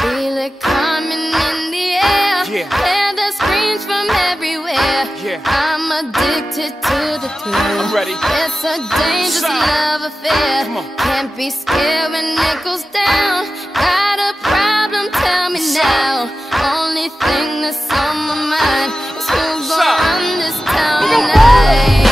Feel it coming in the air. Yeah. Hear the screams from everywhere. Yeah. I'm addicted to the thrill. I'm ready. It's a dangerous Shout. love affair. Can't be scared when it goes down. Got a problem? Tell me now. Only thing that's on my mind is who's gonna run this town tonight.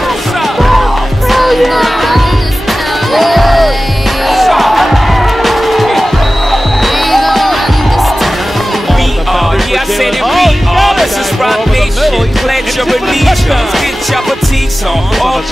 Who's gonna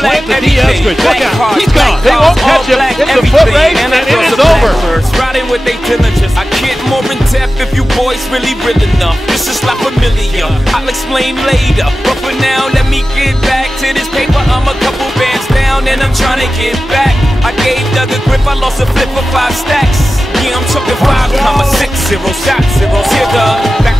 black, the Diaz good. Look out. He's gone. They won't catch him. It's a foot race, and, and it is over. Riding with they diligence. I get more in depth if you boys really real enough. This is not familiar. I'll explain later. But for now, let me get back to this paper. I'm a couple bands down, and I'm trying to get back. I gave Doug a grip. I lost a flip for five stacks. Yeah, I'm talking five comma six zero shot zero-zero. Back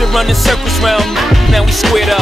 to running circles round. Now we squared up.